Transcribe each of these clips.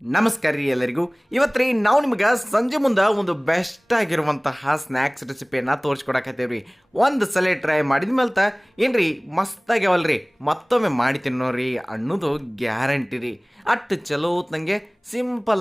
ನಮಸ್ಕಾರ ರೀ ಎಲ್ಲರಿಗೂ. ಇವತ್ತು ರೀ ನಾವು ನಿಮ್ಗೆ ಸಂಜೆ ಮುಂದೆ ಒಂದು ಬೆಸ್ಟ್ ಆಗಿರುವಂತಹ ಸ್ನ್ಯಾಕ್ಸ್ ರೆಸಿಪಿಯನ್ನು ತೋರಿಸ್ಕೊಡಕತ್ತೇವೆ ರೀ. ಒಂದು ಸಲ ಟ್ರೈ ಮಾಡಿದ ಮೇಲೆ ಏನ್ರಿ ಮಸ್ತಾಗ್ಯಾವಲ್ರಿ. ಮತ್ತೊಮ್ಮೆ ಮಾಡಿ ತಿನ್ನೋರಿ ಅನ್ನೋದು ಗ್ಯಾರಂಟಿ ರೀ. ಅಟ್ಟು ಚಲೋ ನನಗೆ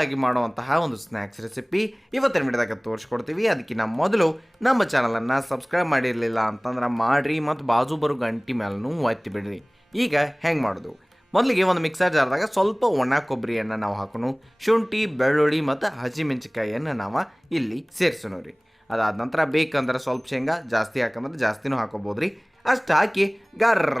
ಆಗಿ ಮಾಡುವಂತಹ ಒಂದು ಸ್ನ್ಯಾಕ್ಸ್ ರೆಸಿಪಿ ಇವತ್ತಿನ ವಿಡಿಯೋದಾಗ ತೋರಿಸ್ಕೊಡ್ತೀವಿ. ಅದಕ್ಕಿಂತ ಮೊದಲು ನಮ್ಮ ಚಾನಲನ್ನು ಸಬ್ಸ್ಕ್ರೈಬ್ ಮಾಡಿರಲಿಲ್ಲ ಅಂತಂದ್ರೆ ಮಾಡಿರಿ ಮತ್ತು ಬಾಜು ಬರೋ ಗಂಟಿ ಮೇಲೂ ಒತ್ತಿ ಬಿಡ್ರಿ. ಈಗ ಹೆಂಗೆ ಮಾಡೋದು? ಮೊದಲಿಗೆ ಒಂದು ಮಿಕ್ಸರ್ ಜಾರ್ದಾಗ ಸ್ವಲ್ಪ ಒಣ ಕೊಬ್ಬರಿಯನ್ನು ನಾವು ಹಾಕೋಣ ಶುಂಠಿ, ಬೆಳ್ಳುಳ್ಳಿ ಮತ್ತು ಹಸಿಮೆಣಸಿಕಾಯಿಯನ್ನು ನಾವು ಇಲ್ಲಿ ಸೇರಿಸೋಣ ರೀ. ಅದಾದ ನಂತರ ಬೇಕಂದ್ರೆ ಸ್ವಲ್ಪ ಶೇಂಗಾ ಜಾಸ್ತಿ ಹಾಕಂದ್ರೆ ಜಾಸ್ತಿನೂ ಹಾಕೋಬೋದು ರೀ ಅಷ್ಟು ಹಾಕಿ ಗರ್ರ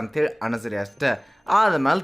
ಅಂತೇಳಿ ಅಣಸ್ರಿ ಅಷ್ಟೇ.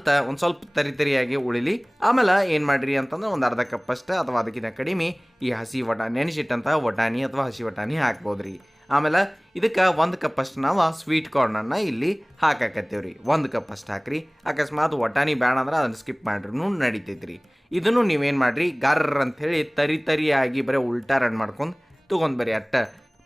ತ ಒಂದು ಸ್ವಲ್ಪ ತರಿ ತರಿಯಾಗಿ ಉಳಿಲಿ. ಆಮೇಲೆ ಏನು ಮಾಡಿರಿ ಅಂತಂದ್ರೆ ಒಂದು ಅರ್ಧ ಕಪ್ ಅಷ್ಟೇ ಅಥವಾ ಅದಕ್ಕಿಂತ ಕಡಿಮೆ ಈ ಹಸಿ ವಟಾ ನೆನೆಸಿಟ್ಟಂತಹ ವಟಾಣಿ ಅಥವಾ ಹಸಿ ವಟಾಣಿ ಹಾಕ್ಬೋದು ರೀ ಆಮೇಲೆ ಇದಕ್ಕೆ ಒಂದು ಕಪ್ ಅಷ್ಟು ನಾವು ಸ್ವೀಟ್ ಕಾರ್ನನ್ನು ಇಲ್ಲಿ ಹಾಕಾಕತ್ತೇವೆ ರೀ ಒಂದು ಕಪ್ ಅಷ್ಟು ಹಾಕ್ರಿ. ಅಕಸ್ಮಾತ್ ಒಟಾನಿ ಬೇಡ ಅಂದ್ರೆ ಅದನ್ನು ಸ್ಕಿಪ್ ಮಾಡ್ರೂ ನಡೀತೈತಿ ರೀ ಇದನ್ನು ನೀವೇನು ಮಾಡಿರಿ? ಗರ್ರ ಅಂಥೇಳಿ ತರಿ ತರಿಯಾಗಿ ಬರೀ ಉಲ್ಟಾ ರನ್ ಮಾಡ್ಕೊಂಡು ತೊಗೊಂಡು ಬರ್ರಿ ಅಟ್ಟ.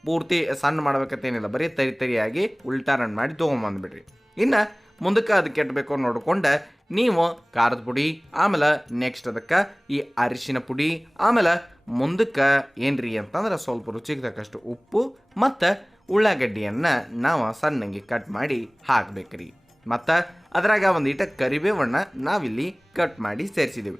ಪೂರ್ತಿ ಸಣ್ಣ ಮಾಡ್ಬೇಕತ್ತೇನಿಲ್ಲ ಬರೀ ತರಿ ತರಿಯಾಗಿ ಉಲ್ಟಾ ರನ್ ಮಾಡಿ ತೊಗೊಂಬಂದ್ಬಿಡ್ರಿ. ಇನ್ನು ಮುಂದಕ್ಕೆ ಅದು ಕೆಟ್ಟಬೇಕು ನೋಡ್ಕೊಂಡೆ ನೀವು ಖಾರದ ಪುಡಿ, ಆಮೇಲೆ ನೆಕ್ಸ್ಟ್ ಅದಕ್ಕೆ ಈ ಅರಿಶಿನ ಪುಡಿ, ಆಮೇಲೆ ಮುಂದಕ್ಕೆ ಏನ್ರಿ ಅಂತಂದ್ರೆ ಸ್ವಲ್ಪ ರುಚಿಗೆ ತಕ್ಕಷ್ಟು ಉಪ್ಪು ಮತ್ತು ಉಳ್ಳಾಗಡ್ಡಿಯನ್ನು ನಾವು ಸಣ್ಣಗೆ ಕಟ್ ಮಾಡಿ ಹಾಕ್ಬೇಕ್ರಿ. ಮತ್ತು ಅದ್ರಾಗ ಒಂದು ಇಟ ಕರಿಬೇವನ್ನ ನಾವಿಲ್ಲಿ ಕಟ್ ಮಾಡಿ ಸೇರಿಸಿದ್ದೀವಿ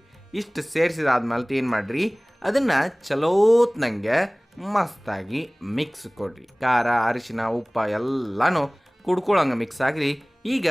ಇಷ್ಟು ಸೇರಿಸಿದಾದ್ಮೇಲೆ ಏನು ಮಾಡಿರಿ, ಅದನ್ನು ಚಲೋತ್ನಂಗೆ ಮಸ್ತಾಗಿ ಮಿಕ್ಸ್ ಕೊಡ್ರಿ. ಖಾರ, ಅರಿಶಿನ, ಉಪ್ಪು ಎಲ್ಲನೂ ಕುಡ್ಕೊಳಂಗೆ ಮಿಕ್ಸ್ ಆಗಲಿ ಈಗ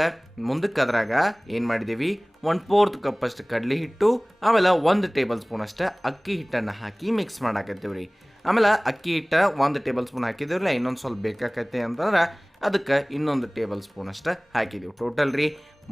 ಮುಂದಕ್ಕೆ ಅದ್ರಾಗ ಏನು ಮಾಡಿದ್ದೀವಿ ಒನ್ ಫೋರ್ತ್ ಕಪ್ ಅಷ್ಟು ಕಡಲೆ ಹಿಟ್ಟು, ಆಮೇಲೆ ಒಂದು ಟೇಬಲ್ ಸ್ಪೂನ್ ಅಷ್ಟು ಅಕ್ಕಿ ಹಿಟ್ಟನ್ನು ಹಾಕಿ ಮಿಕ್ಸ್ ಮಾಡಾಕತ್ತೀವಿ ರೀ ಆಮೇಲೆ ಅಕ್ಕಿ ಹಿಟ್ಟ ಒಂದು ಟೇಬಲ್ ಸ್ಪೂನ್ ಹಾಕಿದ್ದೀವ್ರಲ್ಲ ಇನ್ನೊಂದು ಸ್ವಲ್ಪ ಬೇಕಾಕತ್ತೆ ಅಂತಂದ್ರೆ ಅದಕ್ಕೆ ಇನ್ನೊಂದು ಟೇಬಲ್ ಸ್ಪೂನ್ ಅಷ್ಟು ಹಾಕಿದ್ದೀವಿ ಟೋಟಲ್ ರೀ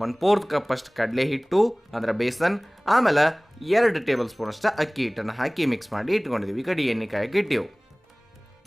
ಒನ್ ಫೋರ್ತ್ ಕಪ್ ಅಷ್ಟು ಕಡಲೆ ಹಿಟ್ಟು, ಅದರ ಬೇಸನ್, ಆಮೇಲೆ ಎರಡು ಟೇಬಲ್ ಸ್ಪೂನ್ ಅಷ್ಟು ಅಕ್ಕಿ ಹಿಟ್ಟನ್ನು ಹಾಕಿ ಮಿಕ್ಸ್ ಮಾಡಿ ಇಟ್ಕೊಂಡಿದ್ದೀವಿ ಈ ಕಡೆ ಎಣ್ಣೆ ಕಾಯಕ್ಕೆ ಇಟ್ಟಿವು.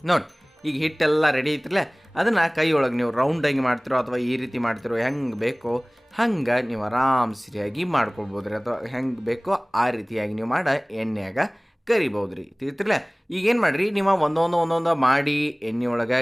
ನೋಡಿ, ಈಗ ಹಿಟ್ಟೆಲ್ಲ ರೆಡಿ ಐತ್ರಲ್ಲ ಅದನ್ನು ಕೈಯೊಳಗೆ ನೀವು ನೀವು ಹೆಂಗೆ ಮಾಡ್ತಿರೋ ಅಥವಾ ಈ ರೀತಿ ಮಾಡ್ತಿರೋ ಹೆಂಗೆ ಬೇಕೋ ಹಂಗೆ ನೀವು ಆರಾಮ್ ಸರಿಯಾಗಿ ಮಾಡ್ಕೊಳ್ಬೋದು ರೀ ಅಥವಾ ಹೆಂಗೆ ಬೇಕೋ ಆ ರೀತಿಯಾಗಿ ನೀವು ಮಾಡಿ ಎಣ್ಣೆಯಾಗ ಕರಿಬೋದು ರೀ ಈಗ ಈಗೇನು ಮಾಡಿರಿ? ನೀವು ಒಂದೊಂದು ಒಂದೊಂದು ಮಾಡಿ ಎಣ್ಣೆ ಒಳಗೆ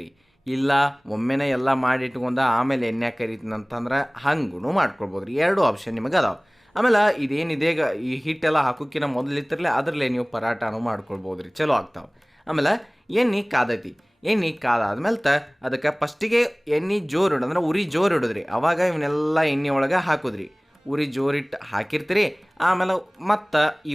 ರೀ ಇಲ್ಲ, ಒಮ್ಮೆನೇ ಎಲ್ಲ ಮಾಡಿ ಇಟ್ಕೊಂಡ ಆಮೇಲೆ ಎಣ್ಣೆ ಕರಿತೀನಂತಂದ್ರೆ ಹಂಗೂ ಮಾಡ್ಕೊಳ್ಬೋದು ರೀ ಎರಡು ಆಪ್ಷನ್ ನಿಮಗೆ ಅದಾವೆ. ಆಮೇಲೆ ಇದೇನಿದೆ ಈ ಹಿಟ್ಟೆಲ್ಲ ಹಾಕೋಕ್ಕಿಂತ ಮೊದಲು ಇತ್ತಿರಲಿ ಅದರಲ್ಲೇ ನೀವು ಪರಾಟಾನು ಮಾಡ್ಕೊಳ್ಬೋದು ರೀ ಚಲೋ ಆಗ್ತಾವೆ. ಆಮೇಲೆ ಎಣ್ಣೆ ಕಾದೈತಿ. ಎಣ್ಣೆ ಕಾದಾದ್ಮೇಲೆ ತ, ಅದಕ್ಕೆ ಫಸ್ಟಿಗೆ ಎಣ್ಣೆ ಜೋರು ಇಡು ಅಂದ್ರೆ ಉರಿ ಜೋರು ಇಡೋದ್ರಿ ಅವಾಗ ಇವನ್ನೆಲ್ಲ ಎಣ್ಣೆ ಒಳಗೆ ಹಾಕೋದ್ರಿ. ಉರಿ ಜೋರಿಟ್ಟು ಹಾಕಿರ್ತೀರಿ, ಆಮೇಲೆ ಮತ್ತು ಈ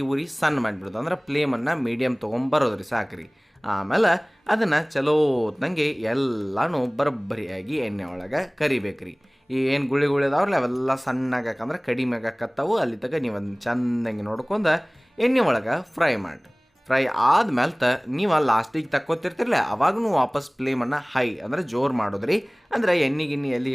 ಉರಿ ಸಣ್ಣ ಮಾಡಿಬಿಡೋದು, ಅಂದ್ರೆ ಫ್ಲೇಮನ್ನು ಮೀಡಿಯಮ್ ತೊಗೊಂಬರೋದ್ರಿ ಸಾಕ್ರಿ. ಆಮೇಲೆ ಅದನ್ನು ಚಲೋತ್ನಂಗೆ ಎಲ್ಲನೂ ಬರಬ್ಬರಿಯಾಗಿ ಎಣ್ಣೆ ಒಳಗೆ ಕರಿಬೇಕ್ರಿ. ಈ ಏನು ಗುಳಿ ಗುಳಿ ಅದಾವ್ರಲ್ಲ, ಅವೆಲ್ಲ ಸಣ್ಣಗೆ ಕಡಿಮೆ ಆಗಕತ್ತಾವು ಅಲ್ಲಿ ತಗ ನೀವು ಅದನ್ನ ಚಂದಂಗೆ ನೋಡ್ಕೊಂಡು ಎಣ್ಣೆ ಒಳಗೆ ಫ್ರೈ ಮಾಡಿ ಫ್ರೈ ಆದ್ಮೇಲೆ ನೀವು ಲಾಸ್ಟಿಗೆ ತಕ್ಕೋತಿರ್ತಿರಲ್ಲ ಅವಾಗೂ ವಾಪಸ್ ಫ್ಲೇಮನ್ನು ಹೈ ಅಂದರೆ ಜೋರು ಮಾಡೋದ್ರಿ. ಅಂದ್ರೆ ಎಣ್ಣೆ ಗಿಣ್ಣೆ ಎಲ್ಲಿ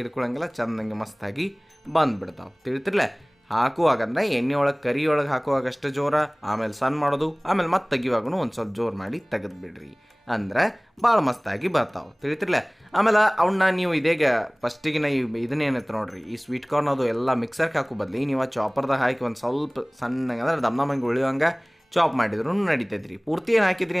ಹಿಡ್ಕೊಳಂಗಿಲ್ಲ ಚಂದಂಗೆ ಮಸ್ತಾಗಿ ಬಂದ್ಬಿಡ್ತಾವೆ. ತಿಳಿತಿರ್ಲೆ? ಹಾಕುವಾಗ ಅಂದ್ರೆ ಎಣ್ಣೆ ಒಳಗೆ, ಕರಿ ಒಳಗೆ ಹಾಕುವಾಗ ಅಷ್ಟು ಜೋರ, ಆಮೇಲೆ ಸಣ್ಣ ಮಾಡೋದು, ಆಮೇಲೆ ಮತ್ತೆ ತೆಗಿವಾಗೂ ಒಂದು ಸ್ವಲ್ಪ ಜೋರು ಮಾಡಿ ತೆಗೆದ್ಬಿಡ್ರಿ. ಅಂದ್ರೆ ಭಾಳ ಮಸ್ತಾಗಿ ಬರ್ತಾವೆ. ತಿಳಿತಿರ್ಲೆ? ಆಮೇಲೆ ಅವನ್ನ ನೀವು ಇದೇಗ ಫಸ್ಟಿಗೆ ನಾ ಇದನ್ನೇನೈತೆ ನೋಡ್ರಿ, ಈ ಸ್ವೀಟ್ ಕಾರ್ನ್ ಅದು ಎಲ್ಲ ಮಿಕ್ಸರ್ಗೆ ಹಾಕೋ ಬದಲಿ ನೀವು ಆ ಚಾಪರ್ದಾಗ ಹಾಕಿ ಒಂದು ಸ್ವಲ್ಪ ಸಣ್ಣಗೆ, ಅಂದ್ರೆ ದಮ್ ಉಳಿಯೋ ಉಳಿಯೋಂಗೆ ಚಾಪ್ ಮಾಡಿದ್ರು ನಡೀತೈತೆ ರೀ ಪೂರ್ತಿ ಏನು ಹಾಕಿದ್ರಿ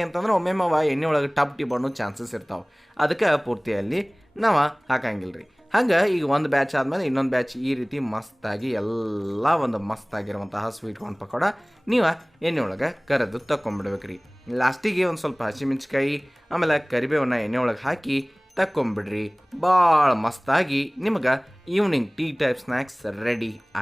ಅಂತಂದ್ರೆ ಒಮ್ಮೆಮ್ಮ ಎಣ್ಣೆ ಒಳಗೆ ಟಪ್ ಟಿ ಬಣ್ಣ ಚಾನ್ಸಸ್ ಇರ್ತಾವೆ. ಅದಕ್ಕೆ ಪೂರ್ತಿಯಲ್ಲಿ ನಾವು ಹಾಕಂಗಿಲ್ಲ ರೀ ಹಂಗೆ ಈಗ ಒಂದು ಬ್ಯಾಚ್ ಆದಮೇಲೆ ಇನ್ನೊಂದು ಬ್ಯಾಚ್ ಈ ರೀತಿ ಮಸ್ತಾಗಿ ಎಲ್ಲ ಒಂದು ಮಸ್ತಾಗಿರುವಂತಹ ಸ್ವೀಟ್ ಕಾರ್ನ್ ಪಕೋಡ ನೀವು ಎಣ್ಣೆ ಒಳಗೆ ಕರೆದು ತಗೊಂಬಿಡ್ಬೇಕು ರೀ ಲಾಸ್ಟಿಗೆ ಒಂದು ಸ್ವಲ್ಪ ಹಸಿಮೆಣ್ಸಿಕಾಯಿ ಆಮೇಲೆ ಕರಿಬೇವನ್ನ ಎಣ್ಣೆ ಒಳಗೆ ಹಾಕಿ ತಕ್ಕೊಂಬಿಡ್ರಿ. ಭಾಳ ಮಸ್ತಾಗಿ ನಿಮಗೆ evening tea type snacks ready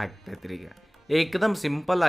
ಆಗ್ತೈತ್ರಿ ಈಗ. ಏಕದಮ್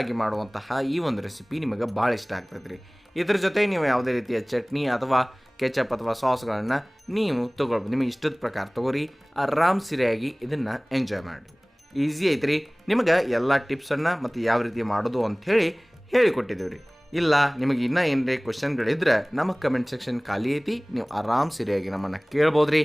ಆಗಿ ಮಾಡುವಂತಹ ಈ ಒಂದು ರೆಸಿಪಿ ನಿಮಗೆ ಭಾಳ ಇಷ್ಟ ಆಗ್ತೈತೆ ರೀ ಇದ್ರ ಜೊತೆ ನೀವು ಯಾವುದೇ ರೀತಿಯ ಚಟ್ನಿ ಅಥವಾ ಕೆಚಪ್ ಅಥವಾ ಸಾಸ್ಗಳನ್ನು ನೀವು ತೊಗೊಳ್ಬೋದು. ನಿಮಗೆ ಇಷ್ಟದ ಪ್ರಕಾರ ತೊಗೋರಿ. ಆರಾಮ್ ಸಿರಿಯಾಗಿ ಇದನ್ನು ಎಂಜಾಯ್ ಮಾಡಿ ಈಸಿ ಐತ್ರಿ. ನಿಮಗೆ ಎಲ್ಲ ಟಿಪ್ಸನ್ನು ಮತ್ತು ಯಾವ ರೀತಿ ಮಾಡೋದು ಅಂಥೇಳಿ ಹೇಳಿಕೊಟ್ಟಿದ್ದೀವಿ ರೀ ಇಲ್ಲ, ನಿಮಗೆ ಇನ್ನೂ ಏನರೇ ಕ್ವಶನ್ಗಳಿದ್ರೆ ನಮ್ಮ ಕಮೆಂಟ್ ಸೆಕ್ಷನ್ ಖಾಲಿ ಐತಿ. ನೀವು ಆರಾಮ್ ಸಿರಿಯಾಗಿ ನಮ್ಮನ್ನು ಕೇಳ್ಬೋದು ರೀ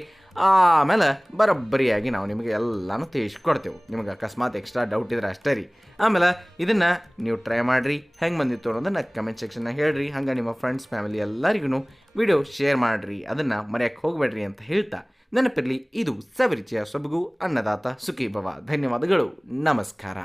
ಆಮೇಲೆ ಬರೋಬ್ಬರಿಯಾಗಿ ನಾವು ನಿಮಗೆ ಎಲ್ಲನೂ ತಿಳಿಸ್ಕೊಡ್ತೇವೆ. ನಿಮಗೆ ಅಕಸ್ಮಾತ್ ಎಕ್ಸ್ಟ್ರಾ ಡೌಟ್ ಇದ್ರೆ ಅಷ್ಟೇ ರೀ. ಆಮೇಲೆ ಇದನ್ನು ನೀವು ಟ್ರೈ ಮಾಡಿರಿ. ಹೆಂಗೆ ಬಂದಿತ್ತು ಅನ್ನೋದನ್ನು ಕಮೆಂಟ್ ಸೆಕ್ಷನ್ನಾಗ ಹೇಳ್ರಿ. ಹಂಗೆ ನಿಮ್ಮ ಫ್ರೆಂಡ್ಸ್ ಫ್ಯಾಮಿಲಿ ಎಲ್ಲರಿಗೂ ವಿಡಿಯೋ ಶೇರ್ ಮಾಡಿರಿ. ಅದನ್ನು ಮರೆಯಕ್ಕೆ ಹೋಗಬೇಡ್ರಿ ಅಂತ ಹೇಳ್ತಾ ನೆನಪಿರಲಿ, ಇದು ಸವಿರುಚಿಯ ಸೊಬಗು ಅನ್ನದಾತ ಸುಖಿ ಭವ ಧನ್ಯವಾದಗಳು. ನಮಸ್ಕಾರ.